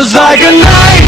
was like a nightmare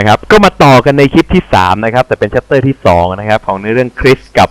นะครับ ก็มาต่อกันในคลิปที่สามนะครับ แต่เป็นชัปเตอร์ที่สองนะครับ ของในเรื่องคริสกับ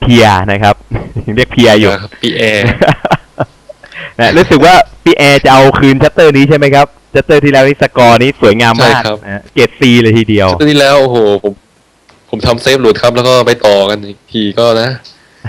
เพียนะครับยังเรียกเพียอยู่ครับปีแอร์นะรู้สึกว่าพี่แอร์จะเอาคืนชัปเตอร์นี้ใช่ไหมครับชัปเตอร์ที่แล้วนี่สกอร์นี้สวยงามมากใช่ครับนะเกรดซีเลยทีเดียวตอนที่แล้วโอ้โหผมผมทำเซฟหลุดครับ แล้วก็ไปต่อกันอีกทีก็นะ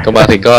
ก็มาถึงก็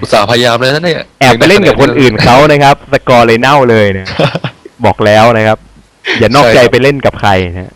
อุตส่าห์พยายามเลยนะเนี่ยแอบไปเล่นกับคนอื่นเขานะครับ สกอร์เลยเน่าเลยเนี่ยบอกแล้วนะครับ อย่านอกใจไปเล่นกับใครนะ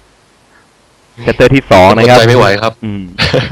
ชัปเตอร์ที่สองนะนะคครัรับบใจไม่ไหวครับ อืม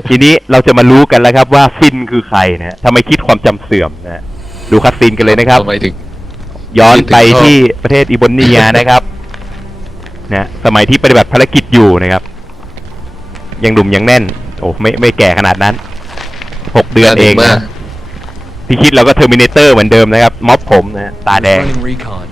ทีนี้เราจะมารู้กันแล้วครับว่าฟินคือใครนะฮะทำไมคิดความจำเสื่อมนะฮะดูคัดซีนกันเลยนะครับ ทำไมถึง ย้อนไปคิดถึงที่ประเทศอิโบเนียนะครับ นะสมัยที่ปฏิบัติภารกิจอยู่นะครับ ยังหนุ่มยังแน่น โอ้ไม่ไม่แก่ขนาดนั้นหกเดือนเองมานะกที่คิดเราก็เทอร์มินเตอร์เหมือนเดิมนะครับ ม็อบผมนะฮะตาแดง Running recon.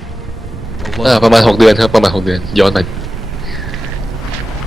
อ่าประมาณหกเดือนครับประมาณหกเดือนย้อนไป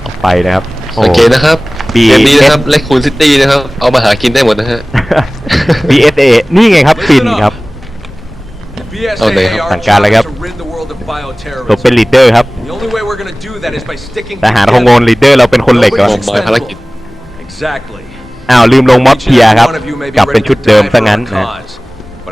ออกไปนะครับโอ้โอเคนะครับ B เกมนี้นะครับเล็กคูนซิตี้นะครับ เอามาหากินได้หมดนะฮะ BSA นี่ไงครับฟินครับ Oh, they have สั่งการแล้วครับผมเป็นลีดเดอร์ครับ The only way we're gonna do that is by sticking ทหารของโงนลีดเดอร์เราเป็นคนเหล็กเหรอผมบอยภารกิจ Exactly. อ้าวลืมลงม็อบ Each เพีย and ครับ every one of you may be กลับเป็น ready ชุด to เดิม die ซะ for งั้น our นะ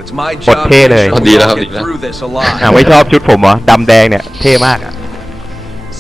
cause. But it's my กด job เท่ to เลย make sure ดี we แล้ว all ครับ get ดีแล้ว through this alive. อ้าวไม่ชอบชุดผมเหรอดำแดงเนี่ยเท่มากอะ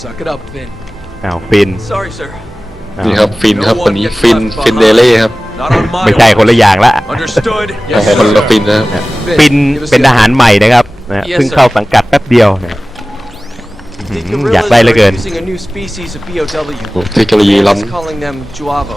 Suck it up, Finn. อ้าวฟิน Sorry, sir. อ้าวนี่ครับฟินครับคนนี้ฟินฟินเดเล่ครับ Not on my ไม่ใช่คนละอย่างละ Understood? โอ้โหคนละฟินนะครับฟินเป็นทหารใหม่นะครับนะ Yes, เพิ่ง sir. เข้าสังกัดแป๊บเดียวนะ The อืม guerrillas อยากได้เหลือเกิน are using a new species of BOW. โอ้เทคโนโลยี Man's ล้ำ calling them Juavo.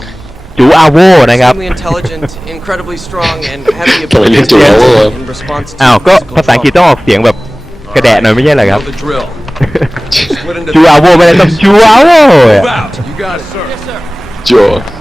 จูอาโวนะครับ Extremely intelligent, incredibly strong, and have the ทำไมเรียก ability to Juavo adapt อะ in response to อ้าวก็ physical ภาษาอังกฤษต้องออกเสียงแบบกระแดะหน่อยไม่ใช่เหรอครับ Know the drill. Split into จูอาโวไม่ได้ต้องจูอาโว Move out. You got it, sir. โจ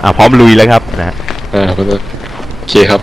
อ่าพร้อมลุยแล้วครับนะอ่าเป็นโอเคครับ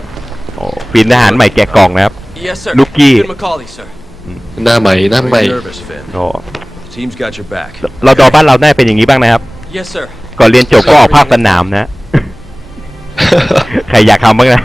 โอ้ฟินทหารใหม่แกะกล่องนะครับ Yes, sir. Lucky. Finn McCauley, sir. หน้าใหม่หน้าใหม่ Don't be nervous, Finn. โอ้ Team's got your back. เราดอบ้านเราได้เป็นอย่างนี้บ้างนะครับ Yes, sir. ก่อนเรียนจบก็ออกภาคสนามนะ ใครอยากทำบ้างนะ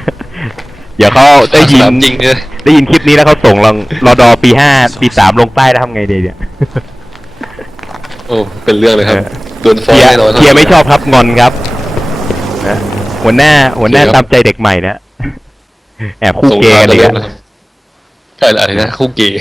เดี๋ยวเขาได้ยินสามจริงเลยได้ยินคลิปนี้แล้วเขาส่งลองรอดอปีห้าปีสามลงใต้แล้วทำไงดีเนี่ยโอ้เป็นเรื่องเลยครับเออโดนฟ้องเทียแน่นอนเทียไม่ชอบครับงอนครับนะหัวหน้าหัวหน้าโอเคครับ ตามใจเด็กใหม่นะแอบคู่สงเกคย์รามกันเลยเริ่อะมแล้วครับใช่อะไรนะคู่เกย์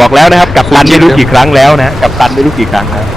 บอกแล้วนะครับ กับตันไม่รู้กี่ครั้งแล้วนะกับตันไม่รู้กี่ครั้งนะ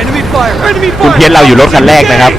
Enemy fire. Enemy คุณเพียนเราอยู่รถคันแรกนะครับ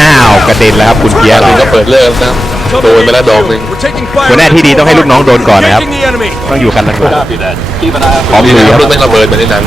อ้าวกระเด็นแล้วครับคุณเพียนถึงก็เปิดเริ่มนะครับโดนไปแล้วดอกหนึ่ง We're taking fire. หัวหน้าที่ดีต้องให้ลูกน้องโดนก่อนนะครับ Engaging the enemy. ต้องอยู่กันหลัง Copy that. Keep an eye out พร้อมดีลุยนะคครัรับบไม่ระเบิดเหมือนในหนัง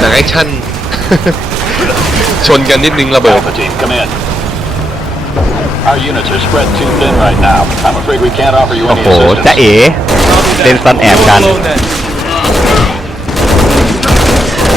หนังแอคชั่นชนกันนิดนึงระเบิด Alpha team, come in. Our units are spread too thin right now. I'm afraid we can't offer you โอ้ any โห assistance. จะเอ๋เล่นซ่อนแอบกัน Alone then.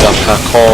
จับขาคอ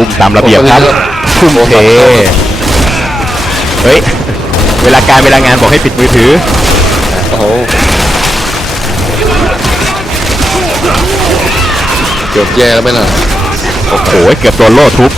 พุ่มตามระเบียบครับทุ่มเทเฮ้ย เวลาการเวลางานบอกให้ปิดมือถือ โอ้โหเกือบแย่แล้วไหมล่ะ โอ้โห เกือบโดนโล่ทุบ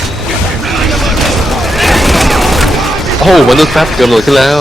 โอ้โหมนุษย์แฟบเกือบโหลดขึ้นแล้ว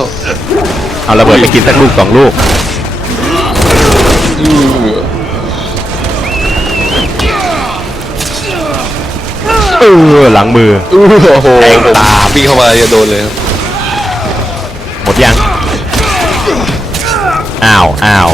เอาระเบิดไปกินสักลูกสองลูก เออหลังมืออู้โอ้โหแทงตามวิ่งเข้ามาจะโดนเลยครับหมดยังอ้าวอ้าว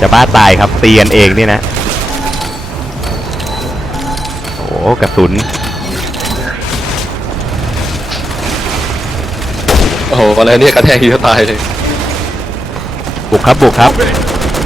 จะบ้าตายครับตีกันเองนี่นะโอ้กระสุนโอ้โหอะไรเนี่ยกระแทกทีก็ตายเลยบุกครับบุกครับ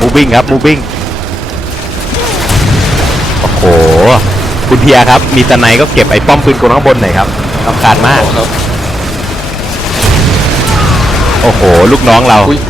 มูบิ้งครับมูบิ้ง คุณเทียครับ มีตะไนก็เก็บไอ้ป้อมปืนกลข้างบนหน่อยครับต้องการมาก ครับโอ้โห ลูกน้องเรา อุ้ย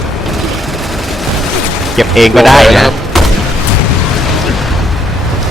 เก็บเองก็ได้ลงปแล้วนะครับ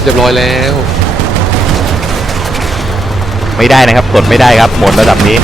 เรียบร้อยแล้วไม่ได้นะครับกดไม่ได้ครับ หมดระดับนี้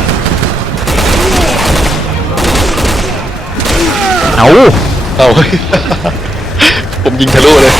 เอา เอาเฮ้ยผมยิงทะลุเลย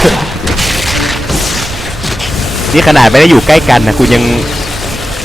นี่ขนาดไม่ได้อยู่ใกล้กันนะคุณยัง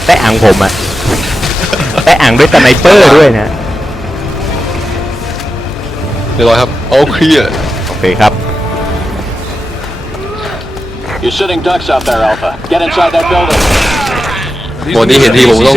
แตะอ่างผมอะแตะอ่างด้วยสไนเปอร์ด้วยนะเรียบร้อยครับเอาเคลียร์โอเคครับ You're sitting ducks out there, Alpha. Get inside that building. หมดนี้เห็นทีผมต้อง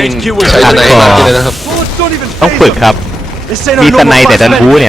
ใช้ทนายมากขึ้นเลยนะครับ Bullets don't even ต้องฝึกครับ This ain't มี our สไน normal แต่ดัน class บู men. เนี่ย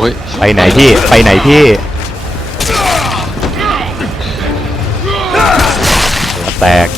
อ้ยไปไหนพี่ไปไหนพี่หัวแตก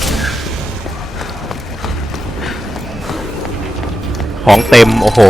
ของเต็ม โอ้โห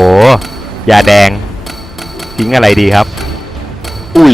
ยาแดง ทิ้งอะไรดีครับ อุ้ย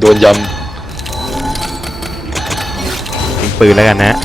โดนยทิ้งปืนแล้วกันนะ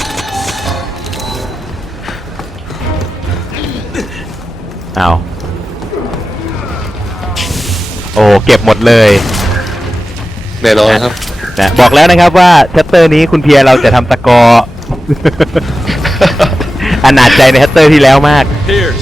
โอ้เก็บหมดเลยำแน่นอนครับ นะบอกแล้วนะครับว่าชัตเตอร์นี้คุณเพียร์เราจะทำตะกอ อนาจใจในชัตเตอร์ที่แล้วมาก Here's.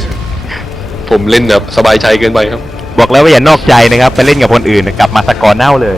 ผมเล่นแบบสบายใจเกินไปครับ บอกแล้วว่าอย่านอกใจนะครับ ไปเล่นกับคนอื่นกลับมาสกอร์เน่าเลย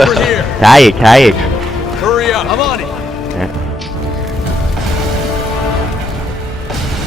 Over here. ใช่อีกใช่อีก Hurry up. I'm on it. นะ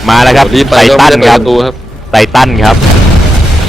มาแล้วครับรีบไปไทก็ทัไม่นได้เปิดครัปบระตูครับ ไททันครับ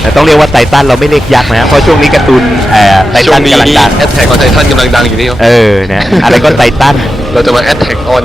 แต่ต้องเรียกว่าไททันเราไม่เรียกยักษ์นะเพราะช่วงนี้การ์ตูนเอ่อไทช่วทังนนี้กำลังดังแอตแทกของไททันกำลังดังอยู่นี่ครับเออนะอะไรก็ไททัน เราจะมาแอตแทกออน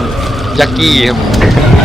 ยักกี้ครับ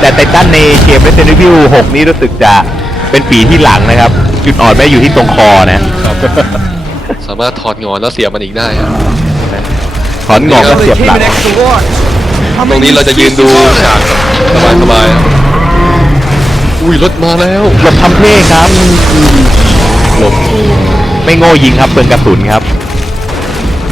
แต่ไททันในเกม Resident Evil 6 นี้รู้สึกจะเป็นปีที่หลังนะครับ จุดอ่อนไม่ได้อยู่ที่ตรงคอนะสามารถถอดงอนแล้วเสียบมันอีกได้ครับถอนงอกครัแล้บวเสียบหลัง extra large. How ตรง many นี้เราจะยืนดูฉากสบายสบายๆครับอุ้ยรถมาแล้ว หลบทำเท่ครับ หลบไม่โง่ยิงครับเปลืองกระสุนครับ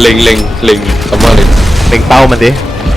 เล็งเล็งเล็งคำว่าเล็งเล็งเป้ามันสิ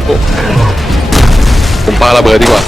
โอ้ผมปาระเบิดดีกว่า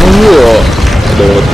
โอ้โหโดน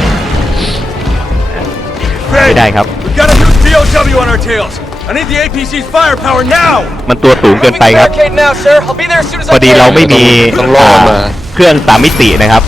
ไม่ได้ครับ We've got a new POW on our tails. I need the APC's firepower now. มันตัวสูงเกินไปครับ barricade now, sir. I'll be there as soon as พอดีเราไม่มีต้องล่อมา เครื่องสามมิตินะครับ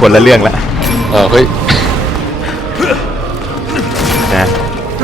คนละเรื่องละอ่าวเฮ้ยนะ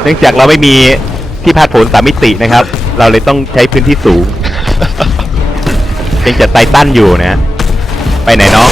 เนื่องจากเราไม่มีที่พาดผลสามมิตินะครับ เราเลยต้องใช้พื้นที่สูงยังจะไตตันอยู่นะ ไปไหนน้อง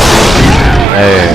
เออ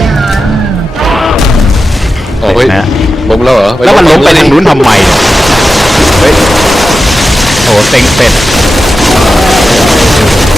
อ๋อเฮ้ยนะ ล้มแล้วเหรอแล้วมันล้มไปทางนู้นทำไมเนี่ย เฮ้ยโอ้เต็งเป็ด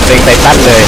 เต็งไตตันเลย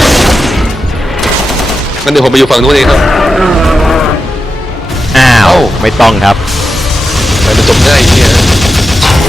งั้นเดี๋ยวผมไปอยู่ฝั่งนู้นเองครับอ้าวเอ้าไม่ต้องครับมันจะจบง่ายอย่างเนี่ย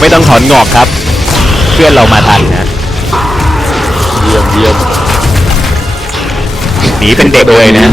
ไม่ต้องถอนงอกครับ เพื่อนเรามาทันนะเยี่ยมเยี่ยมหนีเป็นเด็กเลยนะ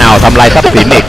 อ้าวทำลายทรัพย์สินอีก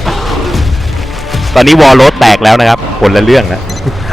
ตอนนี้วอลโรสแตกแล้วนะครับคนละเรื่องนะ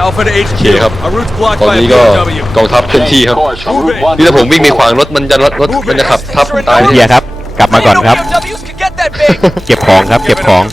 Alpha to HQ. Okay, ครับ Our route's blocked ตอน by a นี้ก็ POW. กองทัพเคลื่อนที่ครับ Course from Route 1นี่ถ้าผมวิ่งไปขวางรถมันจะรถรถมันจะขับทับตายเฮียครับ กลับมาก่อนครับ POWs could get that big. เก็บของครับ เก็บของ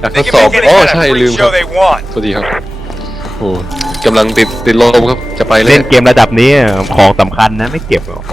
อยากทดสอบอ๋อใช่ลืมครับ สวัสดีครับ โอ้กำลังติดติดลมครับ จะไปเล่เล่นนเกมระดับนี้ของสำคัญนะไม่เก็บหรอก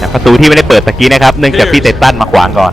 นะประตูที่ไม่ได้เปิดตะกี้นะครับ เนื่องจากพี่เตตันมาขวางก่อน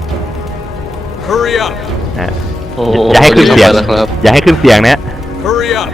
Hurry up. นะ โอ้อย่าให้ขึ้นเสียงแล้วครับ อย่าให้ขึ้นเสียงนะ Hurry up.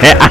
เฮ้ยเอา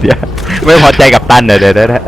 เดี๋ยวไม่พอใจกับตันเดี๋ยวเดี๋ยวเดี๋ยว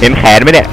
เห็นแขนไหมเนี่ย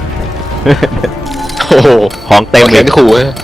โอ้โหของเต็มแขเลยนขู่ฮะ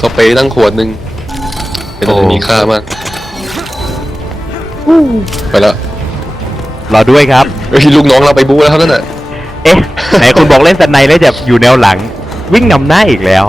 สเปรย์ตั้งขวดหนึ่งเป็นอะไรโอ้ มีค่ามากไปแล้วรอด้วยครับ เฮ้ยลูกน้องเราไปบู๊แล้วครับนั่นน่ะ เอ๊ะ ไหนคุณบอกเล่นสไนแล้วจะอยู่แนวหลัง วิ่งนำหน้าอีกแล้ว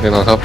แน่นอนครับ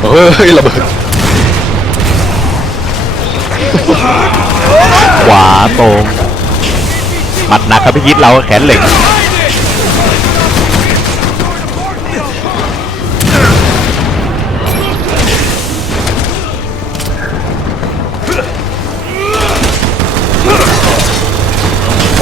เฮ้ยระเบิดขวาตรงหมัดหนักครับพี่คิดเราแขนเหล็ก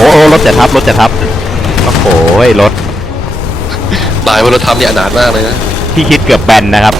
โอ้โอ้รถจะทับรถจะทับโอ้โหรถตายเพราะเราทำเนี่ยอนาถมากเลยนะพี่คิดเกือบแบนนะครับ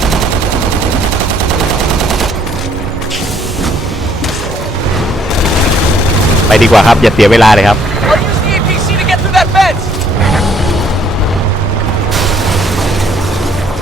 ไปดีกว่าครับ อย่าเสียเวลาเลยครับ I'll use the APC to get through that fence.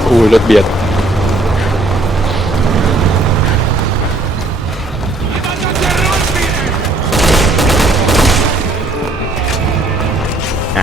อุ้ยรถเบียด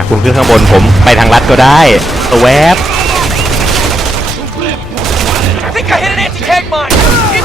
คุณขึ้นข้างบนผมไปทางลัดก็ได้ตัวแวบ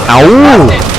เอา busted.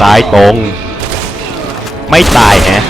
ซ้ายตรง ไม่ตายแฮะ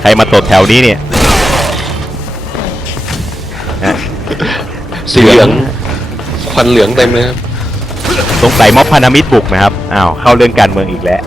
ใครมาตดแถวนี้เนี่ยนะสีเหลือง ควันเหลืองเต็มเลยครับสงสัยม็อบพันธมิตรบุกนะครับ อ้าว เข้าเรื่องการเมืองอีกแล้ว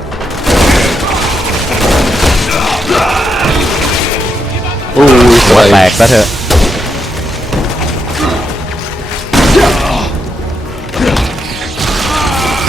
อุ้ยสหัววยแตกซะเถอะ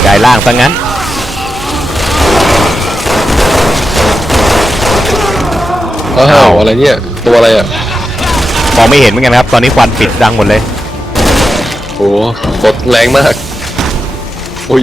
กายล่างซะงั้น อ้าวอะไรเนี่ย ตัวอะไรอะ มองไม่เห็นเหมือนกันครับ ตอนนี้ควันปิดดังหมดเลย โอ้รถแรงมาก อุ้ย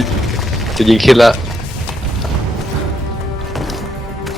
จะยิงคิดละ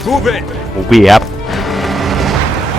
Move it. หมูบี้ครับ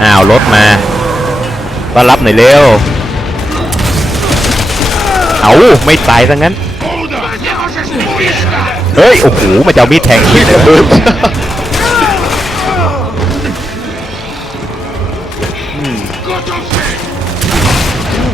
อ้าว รถมาต้อนรับหน่อยเร็ว เอาไม่ตายซะงั้น เฮ้ย โอ้โหมันจะเอามีดแทงขึ้นเลย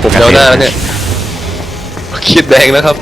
ผมเดาหน้าแล้วเนี่ย คิดแดงนะครับ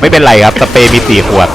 ไม่เป็นไรครับสเปรย์มีสี่ขวด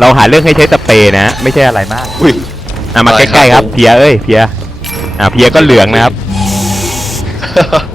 เราหาเรื่องให้ใช้สเปรย์นะ ไม่ใช่อะไรมากอุ้ย อะมาได้ใกล้ๆคครัรับบผมเพียเอ้ยเพียอ่าเพียก็เหลืองนะครับ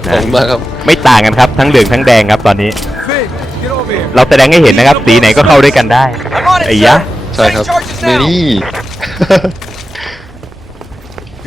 ขอบคุณมากครับ ไม่ต่างกันครับทั้งเหลืองทั้งแดงครับตอนนี้ Finn, get over here. เราแสดงให้เห็นนะครับ สีไหนก็เข้าด้วยกันได้ I'm on it, ไอ้ sir. ยะใช่ครับ Setting charges นี่ now.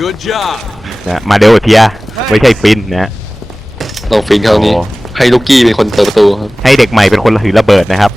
Good job. นะมาเร็วไอ้เพียไม่ใช่ฟินนะน้องฟินคราวนี้โอ้ ให้ลูกกี้เป็นคนเปิดประตูครับ ให้เด็กใหม่เป็นคนถือระเบิดนะครับ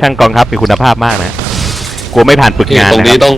ช่างกองทัพมีคุณภาพมากนะกลัวไม่ผ่านฝึกนี่งานตรงนะคนี้รับต้อง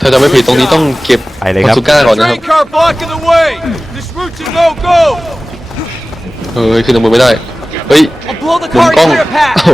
ถ้าจะไม่ผิดตรงนี้ต้องเก็บไปเลยครับบาซูก้าก่อนนะครับ Train car blocking the way. This route's a no-go. เฮ้ยขึ้นตรงบนไม่ได้เฮ้ย I'll blow the หมุน car กล้อง and clear a path. โอ้โห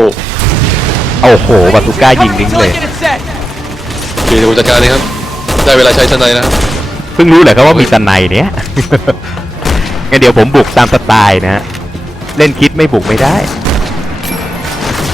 โอ้โหบาซูก้ายิง Cover me ดิ้ง till เล I ย get it set. โอเคเดี๋ยวผมจัดการเลยครับ ได้เวลาใช้ชนายนะครับเพิ่งรู้เหรอครับว่ามีตะไนเนี้ย งั้นเดี๋ยวผมบุกตามสไตล์นะฮะ เล่นคิดไม่บุกไม่ได้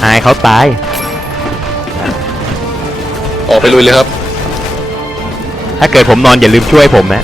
อายเขาตาย ออกไปลุยเลยครับ ถ้าเกิดผมนอนอย่าลืมช่วยผมนะ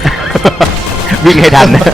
วิ่งให้ทันนะ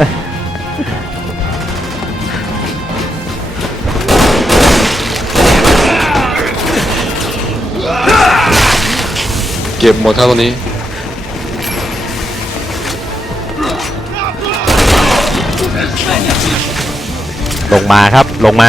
เก็บหมดครับตรงนี้ ลงมาครับลงมา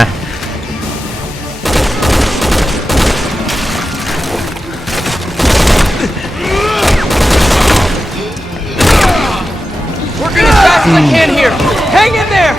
Working as fast as I can here. Hang in there.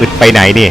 อึดไปไหนนี่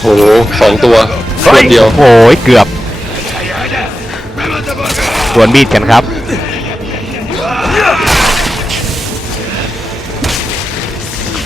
โอ้โหสองตัวตัวเดียว โอ้ยเกือบส่วนมีดกันครับ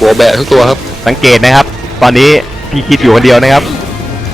หัวแบะทุกตัวครับ สังเกตนะครับ ตอนนี้พี่คิดอยู่คนเดียวนะครับ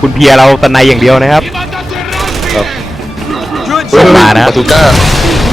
คุณเพียเราตะไนอย่างเดียวนะครับ Good ลงมานะปาตูก้า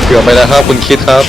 เกือบไปแล้วครับคุณคิดครับ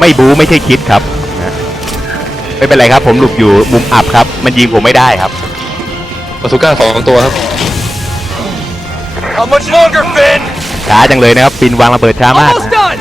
ไม่บูไม่ใช่คิดครับนะไม่เป็นไรครับ ผมหลบอยู่มุมอับครับ มันยิงผมไม่ได้ครับบาซูก้าสองตัวครับ How much longer, Finn? ช้าจังเลยนะครับปินวางระเบิดช้ามาก Almost นะ done.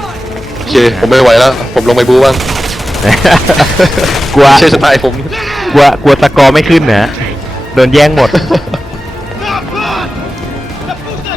โอเค ผมไม่ไหวแล้ว ผมลงไปบูบ้างกลัวไม่ใช่สไตล์ผม กลัวกลัวสกอร์ไม่ขึ้นนะโดนแย่งหมด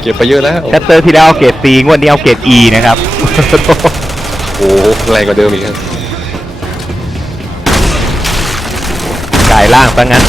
เก็บไปเยอะแล้ว ชัตเตอร์ที่แล้วเอาเกรด C งวดนี้เอาเกรด E นะครับ โอ้โหแรงกว่าเดิมอีกครับกายล่างซะงั้น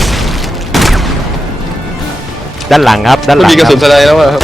ด้านหลังครับ ด้านหมันลังมีกระคสุรันบสไนด์แล้วอะครับ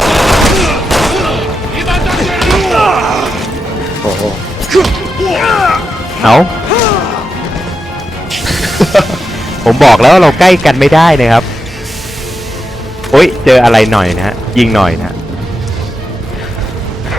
โอ้โหเอาผมบอกแล้วเราใกล้กันไม่ได้นะครับโอ้ยเจออะไรหน่อยนะฮะยิงหน่อยนะฮะ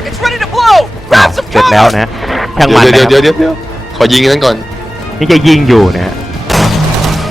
It's ready to blow. อ้าว Grab some เสร็จแล้ว cover. นะฮะช่างมันเดี๋ยวนะคเดี๋รัยวบเดี๋ยวเดี๋ยวขอยิงนั้นก่อนนี่จะยิงอยู่นะฮะ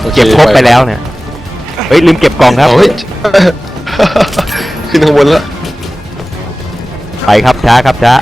โอคเก็บครบไปแล้วเนี่ยเฮ้ยลืมเก็บกล่องครับ เอาเฮ้ย ขึ้นข้างบนแล้วไปครับช้าครับช้า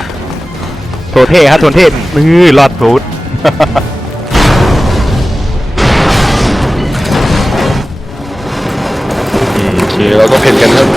โทเท่ครับโทเท่นี่รอดฟรุตโอเคเราก็เพ่นกันครับ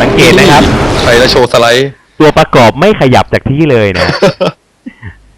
สังเกตนะครับ ใครจะโชว์สไลด์ ตัวประกอบไม่ขยับจากที่เลยนะ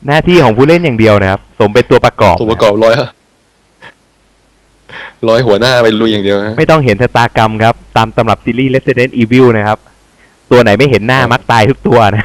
หน้าที่ของผู้เล่นอย่างเดียวนะครับ สมเป็นตัวประกอบตัวประกอบร้อยฮะ ร้อยหัวหน้าไปลุยอย่างเดียวฮะไม่ต้องเห็นชะตากรรมครับ ตามตำรับซีรีส์ Resident Evil นะครับ ตัวไหนไม่เห็นหน้ามักตายทุกตัวนะ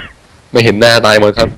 ไม่เห็นหน้าตายหมดครับ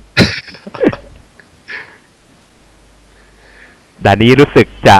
ด่านนี้รู้สึกจะ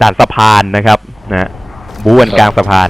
ด่านสะพานนะครับ นะบูกันกลางสะพาน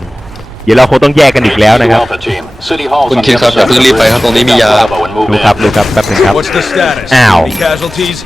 เดี๋ยวเราคงต้องแยกกันอีกแล้วนะครับ Alpha team. City Hall's คุณ on คิด the ครั other บอย่า side เพิ่งรีบไปครับตรงนี้มียา Bravo and move ดู in. ครับดูครับแป๊บนึงครับ What's the status? Ow. Any casualties?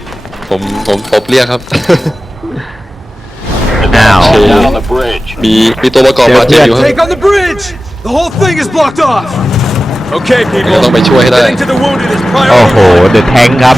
ผมผมตบเรียกครับ Ow. Advance down on the bridge. มีมีตัวประกอบมาเจ็บอยู่ครับ Take on the bridge! The whole thing is blocked off! Okay, people. ต้องไปช่วยให้ได้ Getting to the wounded is โอ้โห priority. เดอะแทงครับ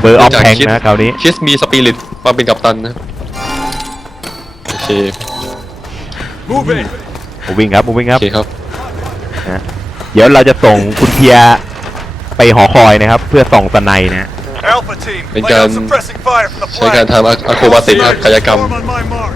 เบอร์ออฟจากแทงคิดนะคราวนี้ คิสมีสปิริตความเป็นกัปตันนะโอเค Move in. ผมวิ่งครับผมวิ่งคโอรับ เคครับนะเดี๋ยวเราจะส่งคุณเพียร์ไปหอคอยนะครับ เพื่อส่องสไนนะ Alpha team, Been lay out done. suppressing fire from the ใช้การ flag. ทำอะโครบาติกครับกายกรรม Form on my mark.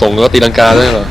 ส่งแล้วตีลังกาด้วยเหรอ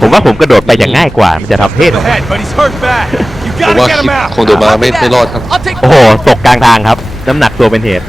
ผมว่าผมกระโดดไปอย่างง่ายกว่า มันจะทำเพศ Ahead, but he's hurt bad. You ผมว่า gotta get คิด him out. คงโดดมาไม่ไม่รอดครับ I'll take โอ้โห ตกกลางทางครับ น้ำหนักตัวเป็นเหตุ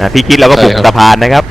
นะพี่คิดเราก็บุกใช่ครับ สะพานนะครับ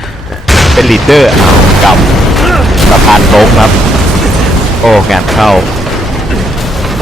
เป็นลีดเดอร์เอากับสะพานล้มครับ โอ้งานเข้า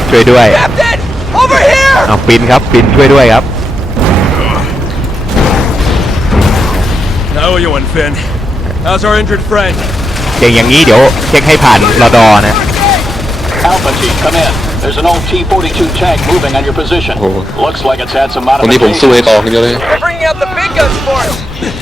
ช่วยด้วย Captain. Over here. เอาฟินครับ ฟินช่วยด้วยครับ How are you, Finn? How's our injured friend? เก่งอย่างนี้เดี๋ยวเช็คให้ผ่านรอดอนะ Alpha team, come in. There's an old T-42 tank moving on your position. Oh. Looks like it's had some ตรงนี้ผมสู้ใน modifications. ต่อคนเดียวเลย They're bringing out the big guns for us.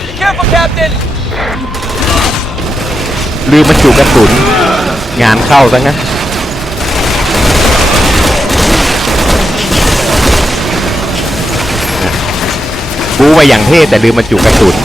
Be careful, Captain. ลืมบรรจุกระสุน งานเข้าซะงั้นบูไปอย่างเท่แต่ลืมบรรจุกระสุน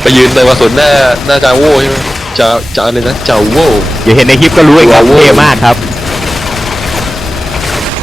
ไปยืนในวาสุนหน้าหน้าจาโว่ใช่ไหมจาจาอะไรนะจาโว่ เดี๋ยวเห็นในคลิปก็รู้เองครับว้าว เท่มากครับ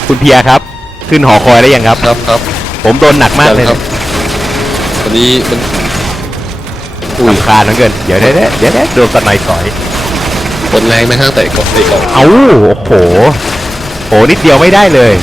คุณเพียครับ ขึ้นหอคอยได้ยังครับ ครับครับผมโดนหนักมากเลยครับวันนี้มันอุ้ยคาญเหลือเกินเดี๋ยวเดี๋ยวเดี๋ยวเดี๋ยวเดี๋ยวโดนสไนด์ต่อยคนแรงไหมข้างแต่เกาะเตะเกาะเอาโอ้โห โห นิดเดียวไม่ได้เลย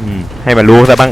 อืม ให้มันรู้ซะบ้าง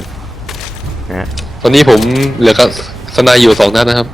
นะต อนนี้ผมเหลือกับสนายอยู่สองนัดนะครับ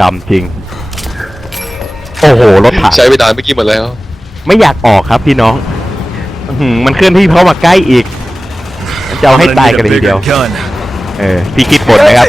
กรรมจริง โอ้โห รถถังใช้ไปดานเมื่อกี้หมดแล้ว ไม่อยากออกครับพี่น้องอื้อหือมันเคลื่อนที่เข้ามาใกล้อีกมันจะเอาให้ตายกันเลยทีเดียว gun. เออพี่คิดบทนะครับ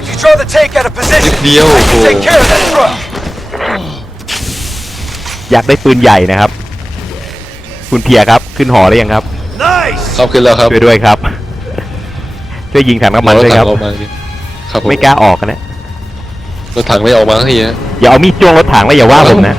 If you draw the tank out of นิ position, ดเดียว I โอ้โห can take care of that truck. อยากได้ปืนใหญ่นะครับ คุณเพียครับ ขึ้นหอได้ยังครับ Nice! เข้าขึ้นแล้วครับ ช่วยด้วยครับ ช่วยยิงถังน้ำมันรถด้วยถัครับงออกมาครับผมไม่กล้าออกนะ รถถังไม่ออกมาสักทีฮะอย่าเอามีดจ้วงรถถังแล้วอย่าว่าผมนะ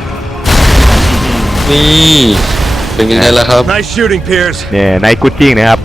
นี่เป็นยังไงล่ะครับ Nice shooting, Piers. เนี่ยนายกุดจิ้งนะครับ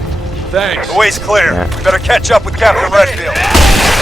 Thanks. The way's clear. Yeah. We better catch up with Captain Redfield.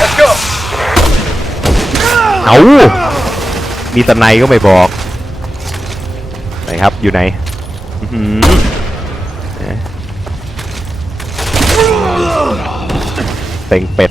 Let's go. เอามีตะไนก็ไม่บอก ไหนครับ อยู่ไหนอื้อหือ เต็งเป็ด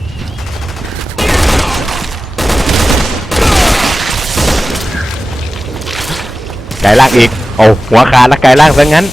ไกลล่างอีก เอาหัวขาดแล้วไกลล่างซะงั้น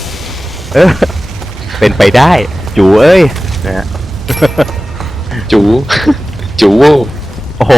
เออ เป็นไปได้ จูเอ้ย นะฮะ จู จูโว้โอ้โห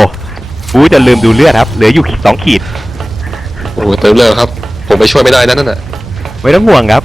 บูจะลืมดูเลือดครับ เหลืออยู่สองขีด โอ้เติมเร็วครับ ผมไปช่วยไม่ได้นั่นน่ะ ไม่ต้องห่วงครับ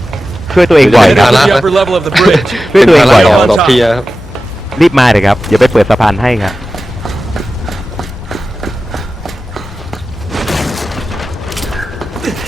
ช่วยตัวเองบ่อยนะเพื่วยตัวเองภารบ่อยคต่ยครับ รีบมาเลยครับอย่าไปเปิดสะพานให้ครับ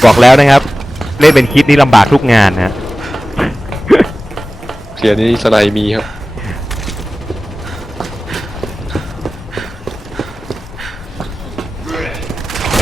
บอกแล้วนะครับ เล่นเป็นคิดนี่ลำบากทุกงานนะฮะเพียนี้สไนมีครับ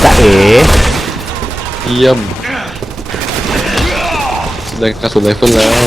จะเอ๋เยี่ยมได้กระสุนไรเฟิลแล้ว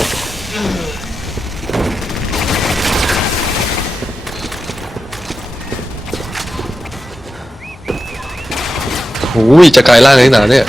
โอ้ยจะกลายร่างเลยหนาเนี่ย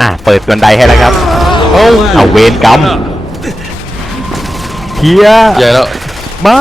อะเปิดบันไดให้แล้วครับเอาเวรกรรมเฮียใหญ่แล้วไม่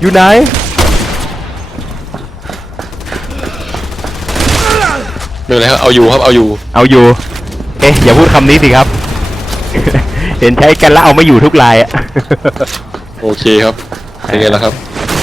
อยู่ไหนไม่เป็นไรครับเอาอยู่ครับเอาอยู่เอาอยู่ เอ๊ะอย่าพูดคำนี้สิครับ เห็นใช้กันแล้วเอาไม่อยู่ทุกลายอะโอเคครับเป็นไงล่ะครับ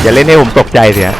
อย่าเล่นให้ผมตกใจสิฮะ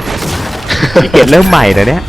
พี่เกียรเริ่มใหม่นะเนี่ย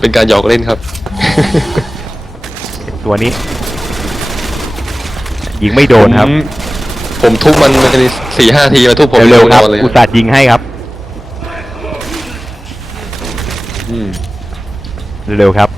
เป็นการหยอกเล่นครับ ตัวนี้ ยิงไม่โดนครับผมผมทุบมันมันสี่ห้าทีมาทุบผมเร็วๆครับโดนเลยอุตส่าห์ยิงให้ครับอืมเร็วๆครับ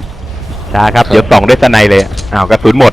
ช้าครับครับเดี๋ยวส่องด้วยสไนเลยอ้าวกระสุนหมด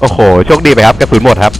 โอ้โหโชคดีไปครับกระสุนหมดครับ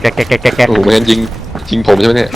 แก๊กแก๊กแก๊กแก๊กแก๊กโอ้โหไม่งั้นยิงยิงผมใช่ไหมเนี่ย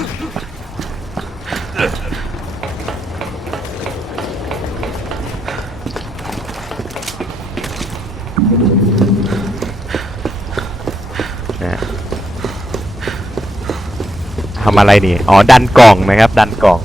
ำอะไรนี่ อ๋อ ดันกล่องนะครับ ดันกล่อง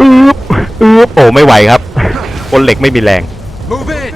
อึ๊บอึ๊บโอ้ไม่ไหวครับคนเหล็กไม่มีแรง Move in.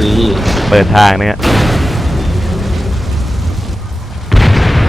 นี่เปิดทางนะฮะ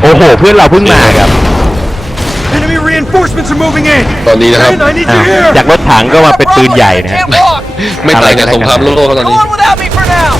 โอ้โห เพื่อนเราเพิ่งมาครับ Enemy reinforcements are moving in. ตอนนี้นะครับ Ben, I need อ้า you ว here. จากรถถังก็มาเป็นปืนใหญ่นะฮะ Can't walk. ไม่ต่างกับสงครามโลกครับตอน Go นี้ on without me for now.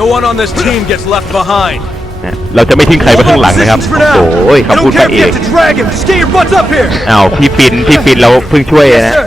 No one on this team gets left behind. นะเราจะไม่ทิ้งใครไว้ข้างหลังนะครับ Hold on โอ้ positions โห for now. I คำพูด don't พ care ระ if เอ you ก have to drag him. Just get your butts up here. อ้าวพี่ฟินพี่ฟินเราเพิ่งช่วยนะ Sir.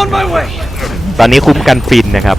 On my way. ตอนนี้คุ้มกันฟินนะครับ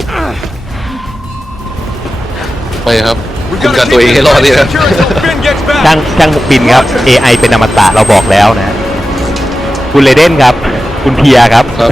ไปครับ We คุม gotta กัน keep ตัวเอง this ให้รอด place นี่นะ secure until Finn gets ช่าง back. ช่างฟินครับ AI เป็นอมตะเราบอกแล้วนะ คุณเลเดนครับ คุณเทียครับครับ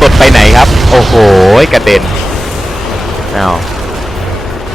กดไปไหนครับ โอ้โหกระเด็นอ้าว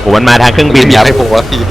โอ้มันมาทางเครื่องบินไม่มีครับให้ผมว่าพี่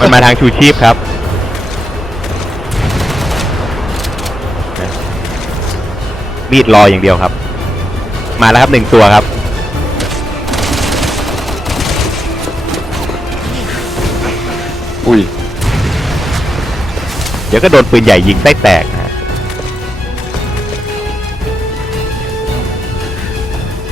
มันมาทางชูชีพครับมีดรออย่างเดียวครับ มาแล้วครับหนึ่งตัวครับ อุ้ย เดี๋ยวก็โดนปืนใหญ่ยิงไส้แตกนะ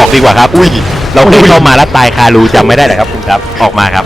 ออกดีกว่าครับ อุ้ย เราเคยเข้ามาแล้วตายคารูจำไม่ได้เหรอครับคุณครับ ออกมาครับ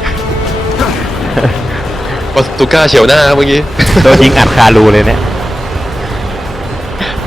วัสตุก้าเฉียวหน้าครับเมื่อกี้ โดนยิงอัดคารูเลยเนี่ย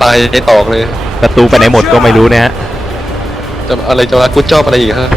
ตายในตอกเลยศัตรูไปไหนหมดก็ไม่รู้นะฮะจะอะไรจะรักกุ๊ดจอบอะไรอีกฮะ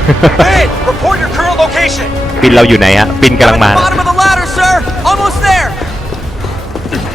Hey, report your current location. ปินเราอยู่ไหนฮะ ปินกำลัง At มา the bottom of the ladder, sir. Almost there.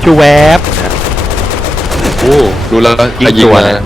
ชูแวบ โอ้ดูแล้วยิงใครยิงตัวมานะ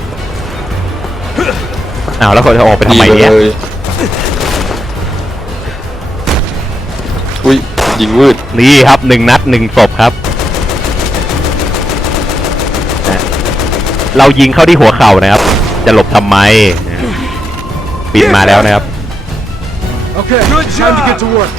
อ้าวแล้วเขาจะออกไปทำไมดีเนี่ยเลยอุ้ยยิงวืดนี่ครับหนึ่งนัดหนึ่งศพครับนะเรายิงเข้าที่หัวเข่านะครับ จะหลบทำไมนะปินมาแล้วนะครับ Okay. Good job. Time to get to work.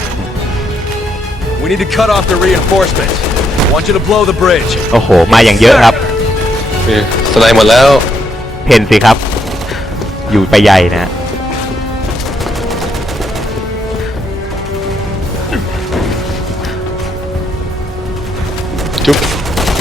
We need to cut off the reinforcements. I want you to blow the bridge. โอ้โห มาอย่างเยอะครับโอเคสไนด์หมดแล้ว เห็นสิครับ อยู่ไปใหญ่นะฮะจุ๊บ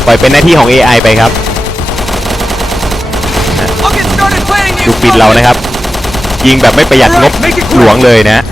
ปล่อยเป็นหน้าที่ของ AI ไปครับดูปินเรานะครับ ยิงแบบไม่ประหยัดงบหลวงเลยนะ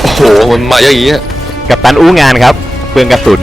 โอ้โหมันมาเยอะอย่างนี้อะกับตันอู้งานครับเปลืองกระสุน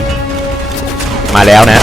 มาแล้วนะ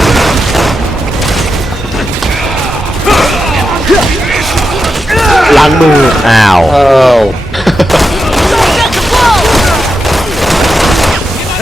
างมืออ้าวอ้าว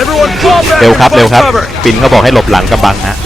Everyone fall back เร็วครับ and เร็ว close ครับ cover. ปินเขาบอกให้หลบหลังกระบังนะ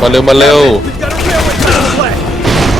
มาเร็วมาเร็ว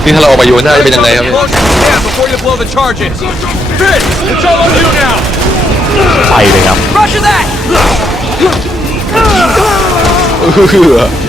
นี่ถ้าเราออกไปอยู่หน้าจะเป็นยังไงครับเนี่ย Close as you can before you blow the charges. Fitz, it's all on you now. ไปเลยครับ Roger that! เอา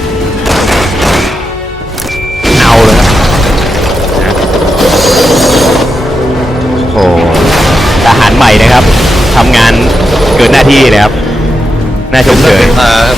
ที่นะครับน่าชมเชยอ่าครับ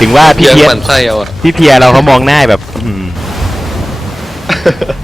ถึงว่าเพีพี่ยงเพียหมันไส้เอาอะพี่เพียเราเขามองหน้าแบบอื้อหือ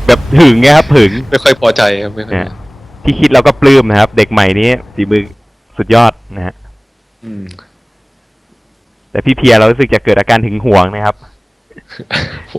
แบบหึงไงครับหึงไม่ค่อยพอใจครับไม่ค่อยนะที่คิดเราก็ปลื้มนะครับ เด็กใหม่นี้ฝีมือสุดยอดนะฮะอืมแต่พี่เพียเรารู้สึกจะเกิดอาการหึงหวงนะครับ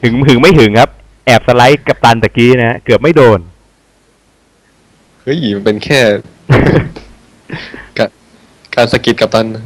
หึงหึงไม่หึงครับ แอบสไลด์กับตันตะกี้นะฮะเกือบไม่โดน เฮ้ยมันเป็นแค่ การสะกิดกับตันนะ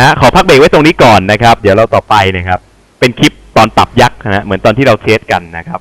นะขอพักเบรกไว้ตรงนี้ก่อนนะครับ เดี๋ยวเราต่อไปนะครับ เป็นคลิปตอนปรับยักษ์นะฮะเหมือนตอนที่เราเทสกันนะครับ